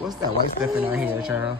What's that white stuff in her hair, Charles?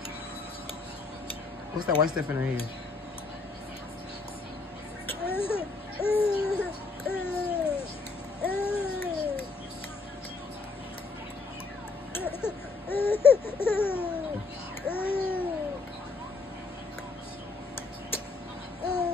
What's that white stuff in her hair?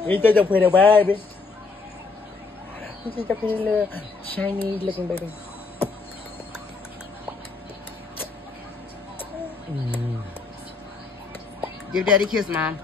Ain't that the pretty baby? Ain't that the pretty little shiny looking baby? Mm. Give daddy a kiss, mom.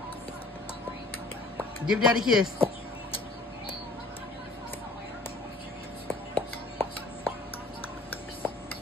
Give daddy a kiss.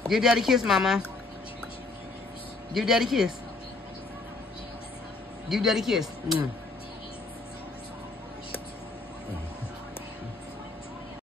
Give daddy a kiss, mama. Give daddy a kiss. Give daddy a kiss. Mm.